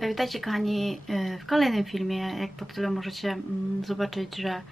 Witajcie kochani e, w kolejnym filmie. Jak po tyle możecie mm, zobaczyć, że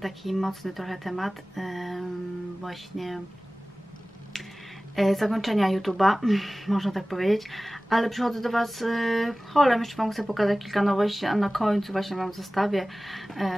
taki mocny trochę temat em, właśnie e, zakończenia YouTube'a, można tak powiedzieć. Ale przychodzę do Was e, holem, jeszcze Wam chcę pokazać kilka nowości, a na końcu właśnie Wam zostawię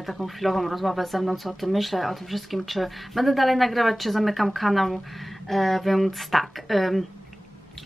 taką chwilową rozmowę ze mną, co o tym myślę, o tym wszystkim, czy będę dalej nagrywać, czy zamykam kanał, więc tak.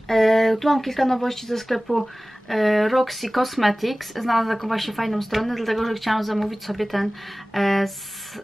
E, tu mam kilka nowości ze sklepu e, Roxy Cosmetics. Znalazłam taką właśnie fajną stronę, dlatego że chciałam zamówić sobie ten e, z,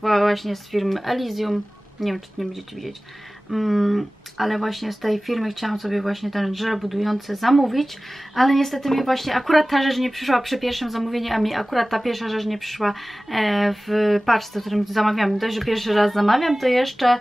właśnie z firmy Elysium. Nie wiem, czy nie będziecie widzieć. Mm, ale właśnie z tej firmy chciałam sobie właśnie ten żel budujący zamówić, ale niestety mi właśnie akurat ta rzecz nie przyszła przy pierwszym zamówieniu, a mi akurat ta pierwsza rzecz nie przyszła e, w paczce, którym zamawiam. Dość, że pierwszy raz zamawiam, to jeszcze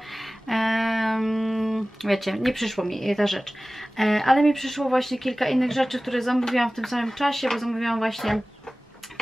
wiecie, nie przyszło mi ta rzecz. E, ale mi przyszło właśnie kilka innych rzeczy, które zamówiłam w tym samym czasie, bo zamówiłam właśnie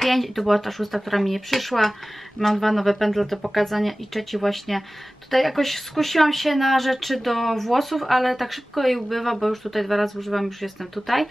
5 i to była ta szósta, która mi nie przyszła. Mam dwa nowe pędzle do pokazania i trzeci właśnie. Tutaj jakoś skusiłam się na rzeczy do włosów, ale tak szybko jej ubywa, bo już tutaj dwa razy używam, już jestem tutaj.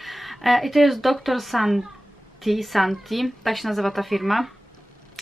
E, I to jest Dr. Santi, Santi, tak się nazywa ta firma.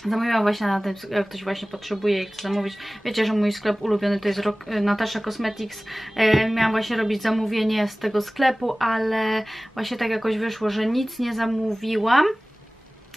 Zamówiłam właśnie na tym, jak ktoś właśnie potrzebuje i chce zamówić. Wiecie, że mój sklep ulubiony to jest Rock, Natasha Cosmetics. E, miałam właśnie robić zamówienie z tego sklepu, ale właśnie tak jakoś wyszło, że nic nie zamówiłam.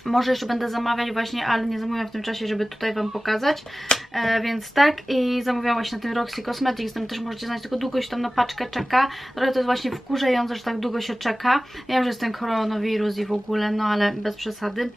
Może jeszcze będę zamawiać właśnie, ale nie zamówiłam w tym czasie, żeby tutaj Wam pokazać. E, więc tak i zamówiłam właśnie na tym Roxy Cosmetics, tam też możecie znać, tylko długo się tam na paczkę czeka. Trochę to jest właśnie wkurzające, że tak długo się czeka. Ja wiem, że jest ten koronawirus i w ogóle, no ale bez przesady.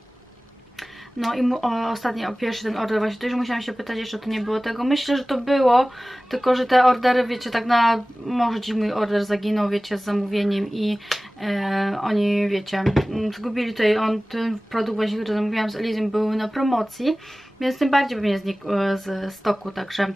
No i mu, o, ostatni, o pierwszy ten order właśnie, to już musiałam się pytać, jeszcze to nie było tego. Myślę, że to było, tylko że te ordery, wiecie, tak na, może dziś mój order zaginął, wiecie, z zamówieniem i e, oni, wiecie, mm, zgubili tutaj, on, ten produkt właśnie, który zamówiłam z Elysium był na promocji, więc tym bardziej pewnie znikł e, z stoku, także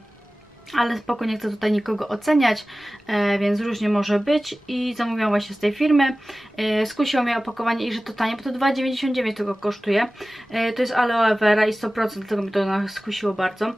ale spoko, nie chcę tutaj nikogo oceniać, e, więc różnie może być i zamówiłam właśnie z tej firmy. E, skusiło mnie opakowanie i że to tanie, bo to 2,99 tego kosztuje. E, to jest aloe vera i 100%, dlatego mi to skusiło bardzo.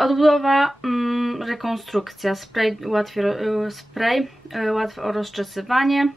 Odbudowa, mm, rekonstrukcja, spray, łatwiej, spray łatwe rozczesywanie.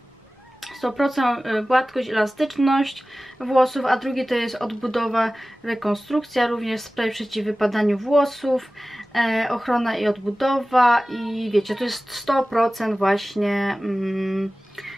100% gładkość, elastyczność włosów, a drugi to jest odbudowa, rekonstrukcja, również spray przeciw wypadaniu włosów, e, ochrona i odbudowa i wiecie, to jest 100% właśnie mm,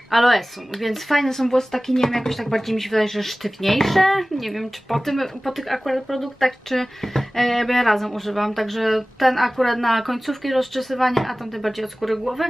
aloesu, więc fajne są włosy takie, nie wiem, jakoś tak bardziej mi się wydaje, że sztywniejsze, nie wiem, czy po, tym, po tych akurat produktach, czy e, ja razem używam, także ten akurat na końcówki rozczesywania, a tamten bardziej od skóry głowy,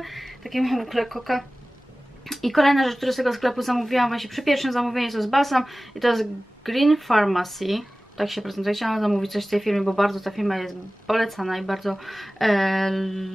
takie mam w ogóle koka i kolejna rzecz, którą z tego sklepu zamówiłam właśnie przy pierwszym zamówieniu to jest balsam i to jest Green Pharmacy. Tak się prezentuje. Chciałam zamówić coś z tej firmy, bo bardzo ta firma jest polecana i bardzo e,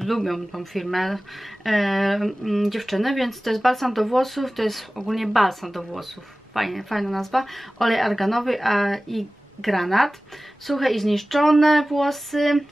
lubią tą firmę e, mm, dziewczyny, więc to jest balsam do włosów, to jest ogólnie balsam do włosów. Fajnie, fajna nazwa. Olej arganowy a, i granat. Suche i zniszczone włosy.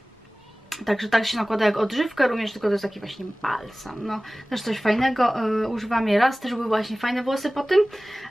Także tak się nakłada jak odżywka, również tylko to jest taki właśnie balsam. No, też coś fajnego. Yy, używam je raz, też były właśnie fajne włosy po tym.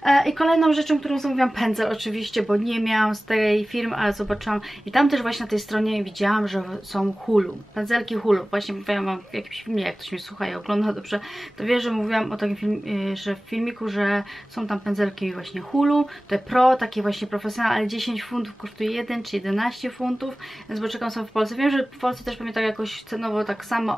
E, I kolejną rzeczą, którą zamówiłam, pędzel oczywiście, bo nie miałam z tej firmy, ale zobaczyłam. I tam też właśnie na tej stronie widziałam, że są hulu. Pędzelki hulu. Właśnie mówiłam wam w jakimś filmie, jak ktoś mnie słucha i ogląda dobrze, to wie, że mówiłam o takim film, yy, że w filmiku, że są tam pędzelki właśnie hulu. Te pro, takie właśnie profesjonalne, ale 10 funtów kosztuje 1 czy 11 funtów. Więc poczekam sobie w Polsce. Wiem, że w Polsce też pewnie tak jakoś cenowo tak samo,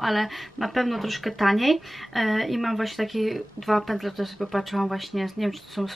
ale na pewno troszkę taniej. E, I mam właśnie takie dwa pędzle, które sobie patrzyłam właśnie, nie wiem czy to są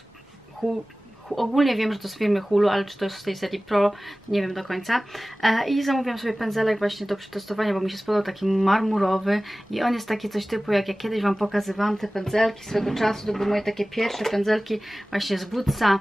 Hu, Hu, ogólnie wiem, że to z firmy Hulu, ale czy to jest z tej serii Pro, nie wiem do końca. E, I zamówiłam sobie pędzelek właśnie do przetestowania, bo mi się spodobał taki marmurowy i on jest taki coś typu, jak ja kiedyś Wam pokazywałam te pędzelki swego czasu, to były moje takie pierwsze pędzelki właśnie z Budsa,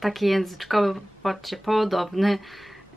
taki języczkowy, patrzcie, podobny.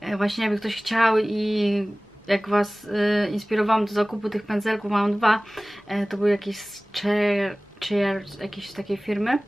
E, Właśnie jakby ktoś chciał i jak Was y, inspirowałam do zakupu tych pędzelków, mam dwa, e, to były jakieś z chair, chair jakieś z takiej firmy.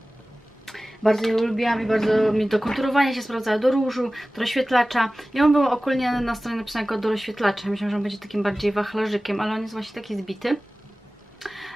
Bardzo je lubiłam i bardzo mi do konturowania się sprawdzało, do różu, do rozświetlacza. I on był ogólnie na stronie napisany jako do rozświetlacza. Myślałam, że on będzie takim bardziej wachlarzykiem, ale on jest właśnie taki zbity.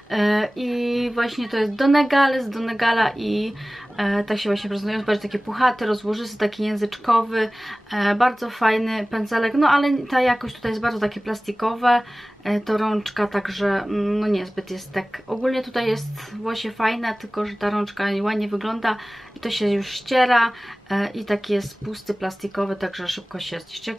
E, I właśnie to jest do Negale, z do Negala i E, tak się właśnie prezentują, bardziej takie puchaty, rozłożysty, taki języczkowy, e, bardzo fajny pędzelek, no ale ta jakość tutaj jest bardzo takie plastikowe, e, to rączka także mm, no niezbyt jest tak, ogólnie tutaj jest włosie fajne, tylko że ta rączka ładnie wygląda i to się już ściera e, i taki jest pusty, plastikowy, także szybko się ściera.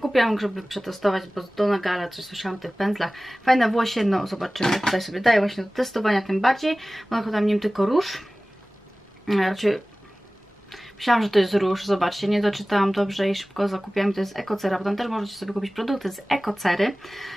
Kupiłam, żeby przetestować, bo do Nagala coś słyszałam o tych pędzlach. Fajne włosie, no zobaczymy, tutaj sobie daję właśnie do testowania tym bardziej, bo tam nim tylko róż, raczej Myślałam, że to jest róż, zobaczcie, nie doczytałam dobrze i szybko zakupiłam. To jest Ekocera, bo tam też możecie sobie kupić produkty z Ekocery.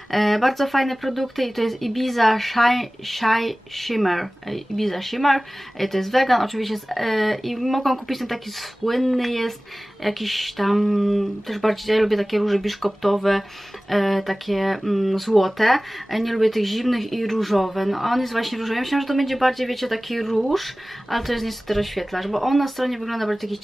E, bardzo fajne produkty i to jest Ibiza Shy, Shy Shimmer. E, Ibiza Shimmer, e, to jest vegan oczywiście jest, e, i mogą kupić ten taki słynny jest, jakiś tam, też bardziej, ja lubię takie róże biszkoptowe, e, takie mm, złote. E, nie lubię tych zimnych i różowe. No on jest właśnie różowy. Ja myślałam, że to będzie bardziej, wiecie, taki róż, ale to jest niestety rozświetlacz, bo on na stronie wygląda bardziej taki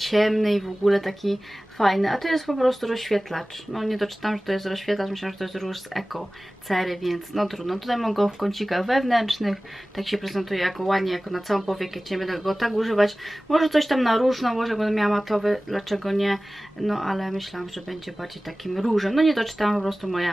ciemny i w ogóle taki fajny, a to jest po prostu rozświetlacz. No nie doczytam, że to jest rozświetlacz, myślałam, że to jest róż z Eko Cery, więc no trudno. Tutaj mogę go w kącikach wewnętrznych, tak się prezentuje jako ładnie, jako na całą powiekę, nie będę go tak używać. Może coś tam na róż może będę miała matowy, dlaczego nie, no ale myślałam, że będzie bardziej takim różem. No nie doczytałam, po prostu moja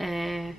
e,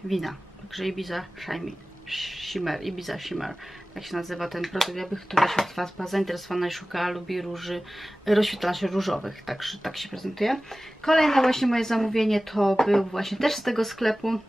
wina. Także Ibiza Shiny. Shimmer, Ibiza Shimmer, tak się nazywa ten produkt, jakby któraś z Was była zainteresowana i lubi róży, rozświetlaczy różowych, także tak się prezentuje. Kolejne właśnie moje zamówienie to był właśnie też z tego sklepu,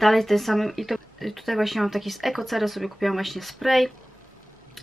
dalej ten samym i to, tutaj właśnie mam taki z Ecocera, sobie kupiłam właśnie spray,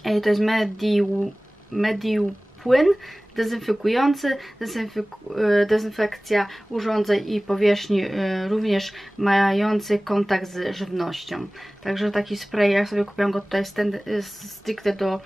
e, to jest Mediu, Mediu płyn dezynfekujący, dezynfek e, dezynfekcja urządzeń i powierzchni e, również mający kontakt z żywnością. Także taki spray, ja sobie kupiłam go tutaj e, stricte do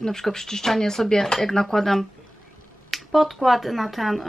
na przykład przyczyszczania sobie, jak nakładam podkład na ten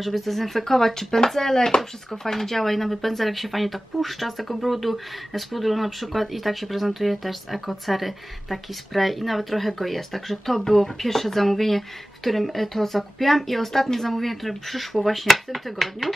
żeby zdezynfekować, czy pędzelek, to wszystko fajnie działa i nowy pędzelek się fajnie tak puszcza z tego brudu, z pudru na przykład i tak się prezentuje też z Ekocery taki spray i nawet trochę go jest, także to było pierwsze zamówienie, w którym e, to zakupiłam i ostatnie zamówienie, które przyszło właśnie w tym tygodniu,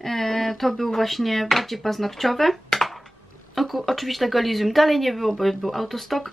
e, to był właśnie bardziej paznokciowe, oczywiście tego Elysium dalej nie było, bo był autostok,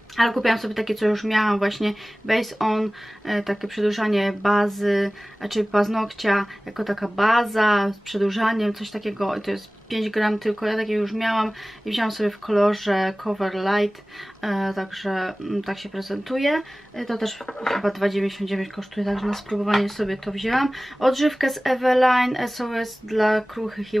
ale kupiłam sobie takie, co już miałam właśnie Base On, e, takie przedłużanie bazy, znaczy paznokcia jako taka baza z przedłużaniem, coś takiego, to jest 5 gram tylko, ja takie już miałam i wziąłam sobie w kolorze Cover Light, e, także mm, tak się prezentuje. E, to też chyba 2,99 kosztuje, także na spróbowanie sobie to wzięłam. Odżywkę z Eveline SOS dla kruchych i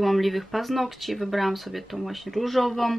łamliwych paznokci, wybrałam sobie tą właśnie różową.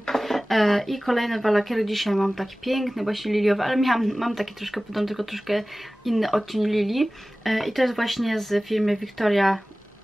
E, i kolejne walakiery, dzisiaj mam taki piękny, właśnie liliowy, ale miałam, mam taki troszkę podobny, tylko troszkę inny odcień lilii. I to jest właśnie z firmy Victoria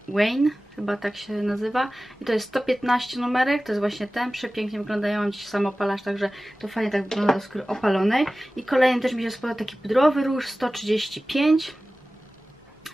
Wayne, chyba tak się nazywa. I to jest 115 numerek, to jest właśnie ten, przepięknie wygląda, mam dziś samopalacz, także to fajnie tak wygląda do skóry opalonej. I kolejny też mi się spodoba taki pudrowy róż, 135.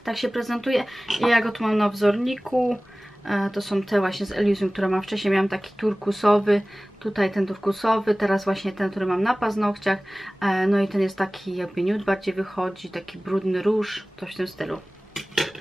Tak się prezentuje i ja go tu mam na wzorniku. E, to są te właśnie z Elysium, które mam wcześniej. Miałam taki turkusowy, tutaj ten turkusowy, teraz właśnie ten, który mam na paznokciach. E, no i ten jest taki jakby nude bardziej wychodzi, taki brudny róż, coś w tym stylu.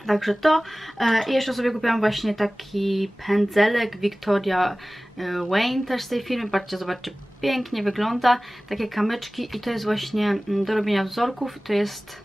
Także to. E, I jeszcze sobie kupiłam właśnie taki pędzelek Victoria e, Wayne też z tej firmy. Patrzcie, zobaczcie, pięknie wygląda. Takie kamyczki i to jest właśnie mm, do robienia wzorków. To jest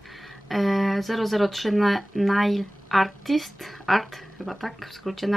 003 e, Nail Artist, Art chyba tak, w skrócie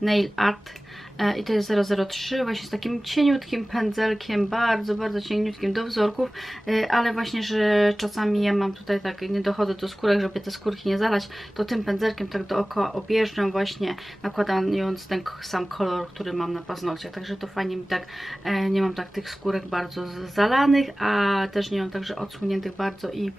nail, Art. E, i to jest 003, właśnie z takim cieniutkim pędzelkiem, bardzo, bardzo cieniutkim do wzorków, e, ale właśnie, że czasami ja mam tutaj tak, nie dochodzę do skórek, żeby te skórki nie zalać, to tym pędzelkiem tak dookoła objeżdżam właśnie, nakładając ten sam kolor, który mam na paznokciach, także to fajnie mi tak, e, nie mam tak tych skórek bardzo zalanych, a też nie mam także odsłoniętych bardzo i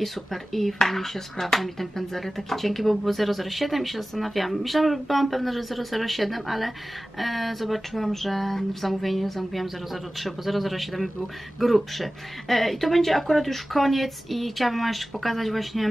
i super. I fajnie się sprawdza mi ten pędzelek, taki cienki, bo był 007 i się zastanawiałam. Myślałam, że byłam pewna, że 007, ale e, zobaczyłam, że w zamówieniu zamówiłam 003, bo 007 był grubszy. E, I to będzie akurat już koniec i chciałabym jeszcze pokazać właśnie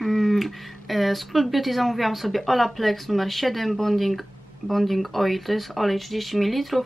mm, e, z Cult Beauty zamówiłam sobie Olaplex numer 7 Bonding bonding oil, to jest olej 30 ml,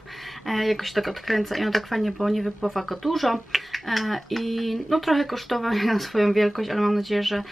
e, jakoś tak odkręca i on tak fajnie, bo nie wypływa go dużo e, i no trochę kosztował na swoją wielkość, ale mam nadzieję, że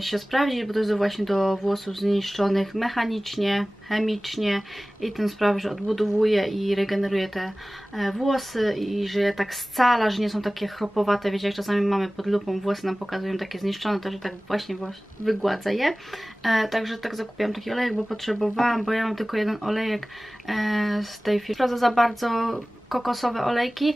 się sprawdzi, bo to jest właśnie do włosów zniszczonych mechanicznie, chemicznie i ten sprawia, że odbudowuje i regeneruje te e, włosy i że je tak scala, że nie są takie chropowate, wiecie jak czasami mamy pod lupą włosy nam pokazują takie zniszczone, to że tak właśnie, wygładza je. E, także tak zakupiłam taki olejek, bo potrzebowałam, bo ja mam tylko jeden olejek e, z tej firmy. Sprawdza za bardzo kokosowe olejki,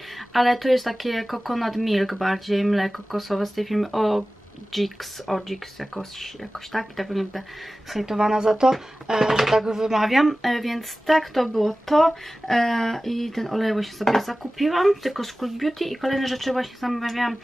ale to jest takie coconut milk bardziej, mleko kokosowe z tej firmy o Jix, Ojix, jakoś, jakoś tak i tak nie będę skajtowana za to, e, że tak wymawiam, e, więc tak to było to e, i ten olej właśnie sobie zakupiłam, tylko z Cool Beauty. I kolejne rzeczy właśnie zamawiałam,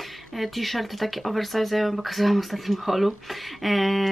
t-shirty takie oversize, ja ją pokazałam w ostatnim holu,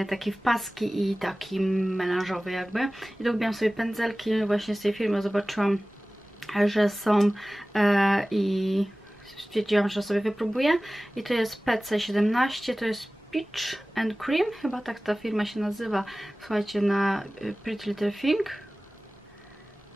taki w paski i taki melanżowy jakby. I dokupiłam sobie pędzelki właśnie z tej firmy, zobaczyłam, że są e, i stwierdziłam, że sobie wypróbuję. I to jest PC17, to jest Peach and Cream, chyba tak ta firma się nazywa, słuchajcie, na y, Pretty Little Thing.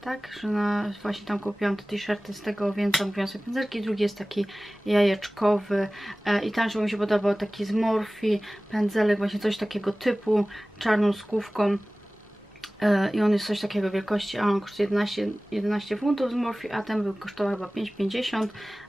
Tak, że na, właśnie tam kupiłam te t-shirty z tego, więc zamówiłam sobie pędzelki. Drugi jest taki jajeczkowy e, i żeby mi się podobał taki z Morphe, pędzelek, właśnie coś takiego typu, czarną skówką. E, I on jest coś takiego wielkości, a on kosztuje 11, 11 funtów z Morphe, a ten był kosztował chyba 5,50,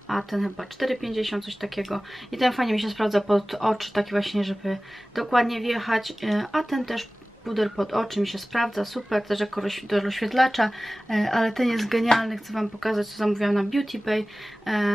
a ten chyba 4,50, coś takiego. I ten fajnie mi się sprawdza pod oczy, taki właśnie, żeby dokładnie wjechać, e, a ten też puder pod oczy mi się sprawdza, super, też jako do rozświetlacza, e, ale ten jest genialny, chcę Wam pokazać, co zamówiłam na Beauty Bay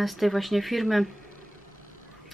z tej właśnie firmy.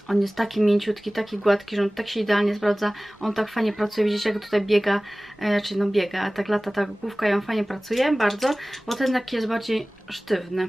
On jest taki mięciutki, taki gładki, że on tak się idealnie sprawdza. On tak fajnie pracuje. Widzicie, jak tutaj biega, e, czy no biega, tak lata ta główka i on fajnie pracuje, bardzo, bo ten taki jest bardziej sztywny.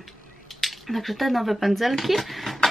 Także te nowe pędzelki,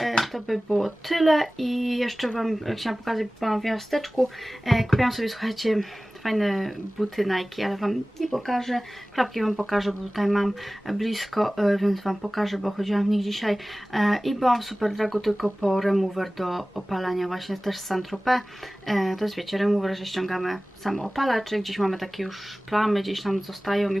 e, to by było tyle i jeszcze Wam chciałam pokazać, bo mam w miasteczku, e, kupiłam sobie, słuchajcie, fajne buty Nike, ale Wam nie pokażę. Klapki Wam pokażę, bo tutaj mam blisko, e, więc Wam pokażę, bo chodziłam w nich dzisiaj. E, I byłam w Super Dragu tylko po remover do opalania, właśnie też z Saint-Tropez. E, to jest, wiecie, remover, że ściągamy sam opalacz, gdzieś mamy takie już plamy, gdzieś tam zostają i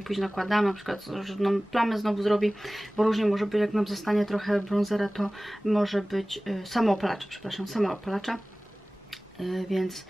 później nakładamy, na przykład, że nam znowu zrobi, bo różnie może być, jak nam zostanie trochę bronzera, to może być samo opalacza, przepraszam, sama opalacza. Więc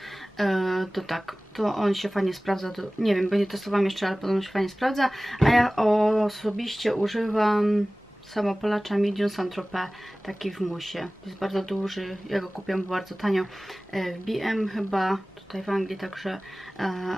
to tak, to on się fajnie sprawdza, to, nie wiem, bo nie testowałam jeszcze, ale podobno się fajnie sprawdza, a ja osobiście używam samopalacza Medium Saint-Tropez, taki w musie, jest bardzo duży, ja go kupiłam bardzo tanio e, w BM chyba, tutaj w Anglii, także,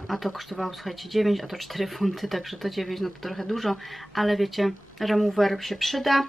a to kosztowało, słuchajcie, 9, a to 4 funty, także to 9, no to trochę dużo, ale wiecie, remover się przyda,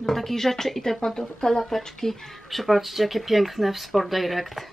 do takich rzeczy i te, te lapeczki, przepatrzcie jakie piękne w Sport Direct.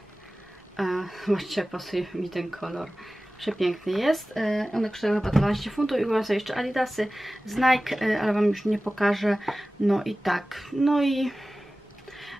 Zobaczcie pasuje mi ten kolor. Przepiękny jest. E, one kosztują chyba 12 funtów i mam sobie jeszcze Adidasy z Nike, e, ale Wam już nie pokażę. No i tak. No i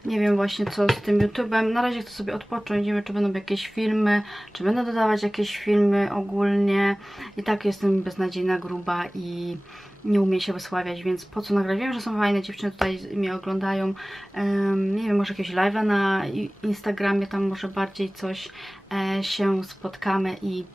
nie wiem właśnie co z tym YouTube'em. Na razie chcę sobie odpocząć, nie wiem czy będą jakieś filmy, czy będę dodawać jakieś filmy ogólnie. I tak jestem beznadziejna, gruba i nie umie się wysławiać, więc po co nagrać? Wiem, że są fajne dziewczyny tutaj mnie oglądają. Um, nie wiem, może jakiegoś live'a na Instagramie, tam może bardziej coś e, się spotkamy i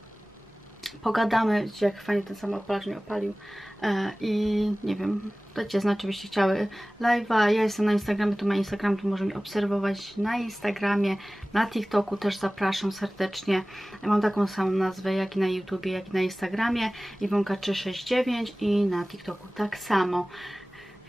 pogadamy, jak fajnie ten samopalacz mnie opalił e, i nie wiem, dajcie znać, byście chciały live'a. Ja jestem na Instagramie, to ma Instagram, to może mnie obserwować na Instagramie, na TikToku też zapraszam serdecznie. Mam taką samą nazwę jak i na YouTubie, jak i na Instagramie, Iwonka369 i na TikToku tak samo.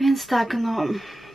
Więc tak, no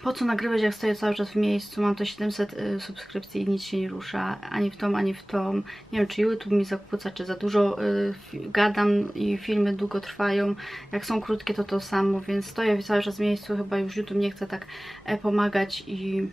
po co nagrywać, jak stoję cały czas w miejscu, mam to 700 y, subskrypcji i nic się nie rusza, ani w tą, ani w tą. Nie wiem, czy YouTube mi zakłóca, czy za dużo y, gadam i filmy długo trwają. Jak są krótkie, to to samo, więc stoję cały czas w miejscu, chyba już YouTube nie chce tak e, pomagać i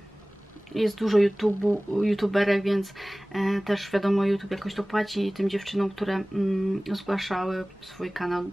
jest dużo YouTube'u, youtuberek, więc e, też wiadomo YouTube jakoś to płaci tym dziewczynom, które mm, zgłaszały swój kanał,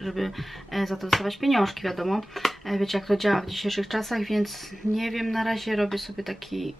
żeby e, za to dostawać pieniążki, wiadomo. E, wiecie jak to działa w dzisiejszych czasach, więc nie wiem, na razie robię sobie taki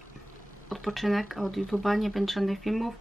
odpoczynek od YouTube'a, nie będzie żadnych filmów.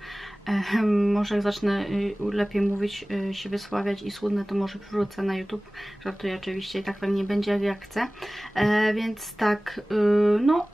E, może jak zacznę y, lepiej mówić, y, się wysławiać i słodne, to może wrzucę na YouTube. Żartuję oczywiście i tak pewnie będzie jak chcę. E, więc tak, y, no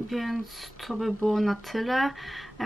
więc to by było na tyle.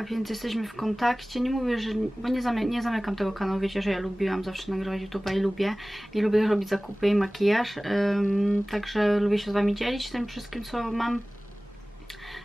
Więc jesteśmy w kontakcie. Nie mówię, że. Bo nie, zamy, nie zamykam tego kanału. Wiecie, że ja lubiłam zawsze nagrywać YouTube'a i lubię. I lubię robić zakupy i makijaż. Ym, także lubię się z Wami dzielić tym wszystkim, co mam.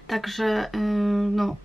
Także no,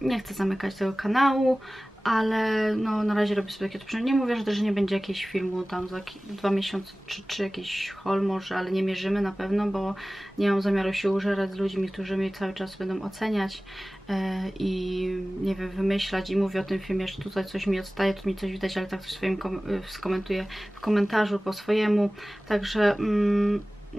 nie chcę zamykać tego kanału. Ale no na razie robię sobie takie odpuszczenie. Nie mówię, że też nie będzie jakiegoś filmu tam za dwa miesiące, czy, czy jakiś haul może, ale nie mierzymy na pewno, bo nie mam zamiaru się użerać z ludźmi, którzy mnie cały czas będą oceniać e, i nie wiem, wymyślać i mówię o tym filmie, że tutaj coś mi odstaje, tu mi coś widać, ale tak coś swoim kom skomentuję w komentarzu po swojemu, także Mm,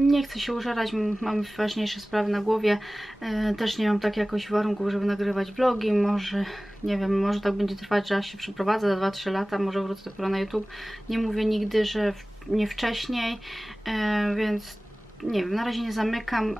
nie chcę się użerać, mam ważniejsze sprawy na głowie. E, też nie mam tak jakoś warunków, żeby nagrywać vlogi. Może, nie wiem, może tak będzie trwać, że ja się przeprowadzę za 2-3 lata, może wrócę dopiero na YouTube. Nie mówię nigdy, że nie wcześniej, e, więc nie wiem, na razie nie zamykam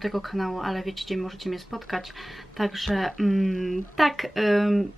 tego kanału, ale wiecie, gdzie możecie mnie spotkać. Także mm, tak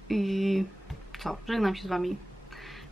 i co, żegnam się z Wami.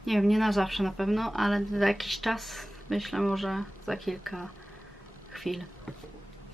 Nie wiem, nie na zawsze na pewno, ale za jakiś czas Myślę może za kilka chwil.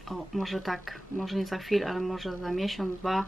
O, może tak, może nie za chwilę, ale może za miesiąc, dwa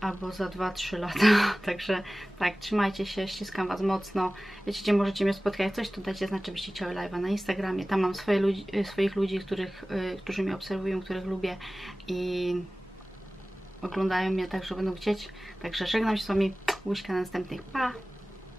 albo za 2-3 lata. Także tak, trzymajcie się, ściskam Was mocno. Wiecie, gdzie możecie mnie spotkać, coś to dajcie znać, byście chciały live'a na Instagramie. Tam mam swoje ludzi, y, swoich ludzi, których, y, którzy mnie obserwują, których lubię i oglądają mnie tak, że będą chcieć. Także żegnam się z Wami. Łuśka na następnych. Pa!